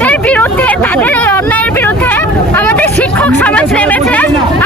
তাদের বিরুদ্ধে তাদের এই অন্যায়ের বিরুদ্ধে আমাদের শিক্ষক সমাজ নেমেছে।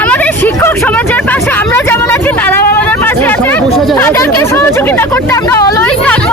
আমাদের শিক্ষক সমাজের পাশে আমরা যেমন আছি তারাও আমাদের পাশে আছে। তাদেরকে সহযোগিতা করতে আমরা অলওয়েজ থাকব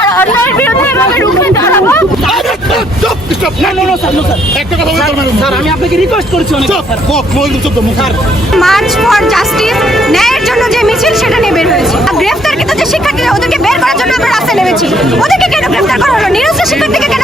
আর অন্যায়ের বিরুদ্ধে এভাবে রুখে দাঁড়াবো। চুপ চুপ না না স্যার no, স্যার। একটা কথা বলতে পারবেন? স্যার আমি আপনাকে রিকোয়েস্ট করেছি অনেক চুপ মুখ মুখ চুপ তো মুখ মার্চ ফর জাস্টিস ন্যায়ের জন্য যে মিছিল সেটা নিয়ে বের হয়েছে। আর গ্রেফতারকৃত যে শিক্ষার্থী ওদেরকে বের করার জন্য আমরা রাস্তায় নেমেছি। ওদেরকে কেন গ্রেফতার করা হলো? নিরস্ত্র শিক্ষার্থীকে কেন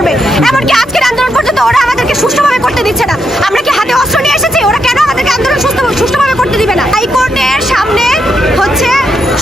করবে। এমনকি আজকের আন্দোলন পর্যন্ত ওরা আমাদেরকে সুষ্ঠুভাবে করতে দিচ্ছে না। আমরা কি হাতে অস্ত্র নিয়ে এসেছি? ওরা কেন আমাদেরকে আন্দোলন সুষ্ঠুভাবে করতে দিবে না? হাইকোর্টের সামনে হচ্ছে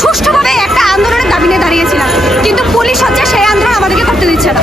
সুষ্ঠুভাবে একটা আন্দোলনের দাবি নিয়ে দাঁড়িয়েছিলাম। কিন্তু পুলিশ হচ্ছে সেই আন্দোলন আমাদেরকে করতে দিচ্ছে না।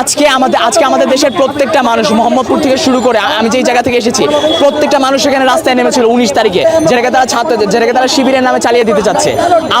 আজকে আমাদের আজকে আমাদের দেশের প্রত্যেকটা মানুষ মোহাম্মদপুর থেকে শুরু করে আমি যেই জায়গা থেকে এসেছি, প্রত্যেকটা মানুষ এখানে রাস্তায় নেমেছিল উনিশ তারিখে, যেটাকে তারা ছাত্র যেটাকে তারা শিবিরের নামে চালিয়ে দিতে চাচ্ছে।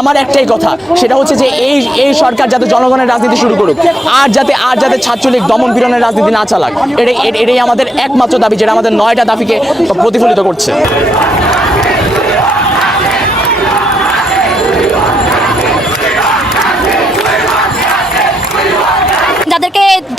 আমার একটাই কথা, সেটা হচ্ছে যে এই এই সরকার যাতে জনগণের রাজনীতি শুরু করুক, আর যাতে আর যাতে ছাত্রলীগ দমন পীড়নের রাজনীতি না চালাক, এটাই এটাই আমাদের একমাত্র দাবি, যেটা আমাদের নয়টা দাবিকে প্রতিফলিত করছে।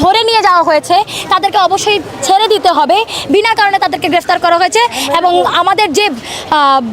ধরে নিয়ে যাওয়া হয়েছে, তাদেরকে অবশ্যই ছেড়ে দিতে হবে। বিনা কারণে তাদেরকে গ্রেফতার করা হয়েছে এবং আমাদের যে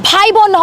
ভাই বোন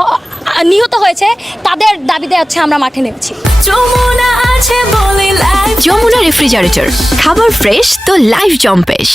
নিহত হয়েছে, তাদের দাবিতে হচ্ছে আমরা মাঠে নেমেছি। যমুনা আছে বলে লাইফ যমুনা রেফ্রিজারেটর খাবার ফ্রেশ তো লাইফ জম্পেশ।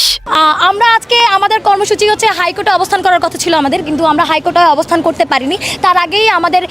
আমরা আজকে আমাদের কর্মসূচি হচ্ছে হাইকোর্টে অবস্থান করার কথা ছিল আমাদের কিন্তু আমরা হাইকোর্টে অবস্থান করতে পারিনি। তার আগেই আমাদের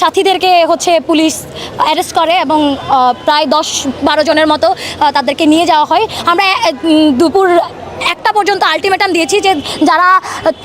সাথীদেরকে হচ্ছে পুলিশ অ্যারেস্ট করে এবং প্রায় দশ বারো জনের মতো তাদেরকে নিয়ে যাওয়া হয়। আমরা দুপুর একটা পর্যন্ত আলটিমেটাম দিয়েছি যে যারা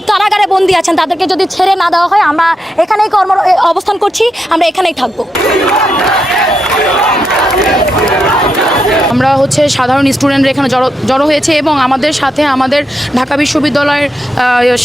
কারাগারে বন্দি আছেন তাদেরকে যদি ছেড়ে না দেওয়া হয় আমরা এখানেই কর্ম অবস্থান করছি আমরা এখানেই থাকব। আমরা হচ্ছে সাধারণ স্টুডেন্টরা এখানে জড়ো জড়ো হয়েছে এবং আমাদের সাথে আমাদের ঢাকা বিশ্ববিদ্যালয়ের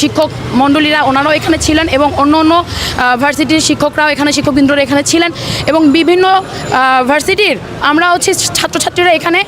শিক্ষক মণ্ডলীরা ওনারাও এখানে ছিলেন এবং অন্য অন্য ভার্সিটির শিক্ষকরাও এখানে শিক্ষকবৃন্দরা এখানে ছিলেন এবং বিভিন্ন ভার্সিটির আমরা হচ্ছে ছাত্রছাত্রীরা এখানে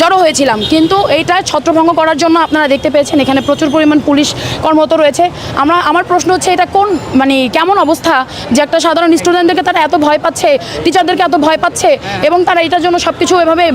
জড়ো হয়েছিলাম। কিন্তু এইটা ছত্রভঙ্গ করার জন্য আপনারা দেখতে পেয়েছেন এখানে প্রচুর পরিমাণ পুলিশ কর্মরত রয়েছে। আমরা, আমার প্রশ্ন হচ্ছে এটা কোন মানে কেমন অবস্থা যে একটা সাধারণ স্টুডেন্টদেরকে তারা এত ভয় পাচ্ছে টিচারদেরকে এত ভয় পাচ্ছে এবং তারা এটার জন্য সব কিছু এভাবে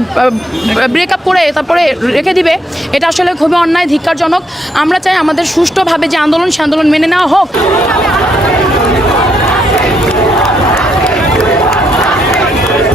ব্রেকআপ করে তারপরে রেখে দিবে এটা আসলে খুবই অন্যায় ধিক্কারজনক। আমরা চাই আমাদের সুষ্ঠুভাবে যে আন্দোলন সে আন্দোলন মেনে নেওয়া হোক।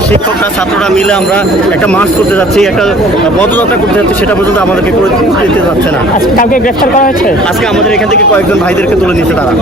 শিক্ষকরা ছাত্ররা মিলে আমরা একটা মার্চ করতে যাচ্ছি একটা পদযাত্রা করতে যাচ্ছি সেটা পর্যন্ত আমাদেরকে করে দিতে যাচ্ছে না। আজকে কাউকে গ্রেফতার করা হয়েছে? আজকে আমাদের এখান থেকে কয়েকজন ভাইদেরকে তুলে নিতে তারা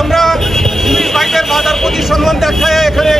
আমরা পুলিশ ভাইদের বাধার প্রতি সম্মান দেখায় এখানে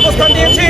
অবস্থান নিয়েছি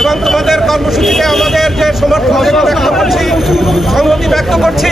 এবং তোমাদের কর্মসূচিতে আমাদের যে সমর্থন ব্যক্ত করছি সংহতি ব্যক্ত করছি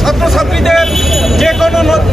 ছাত্রছাত্রীদের যে কোনো ন-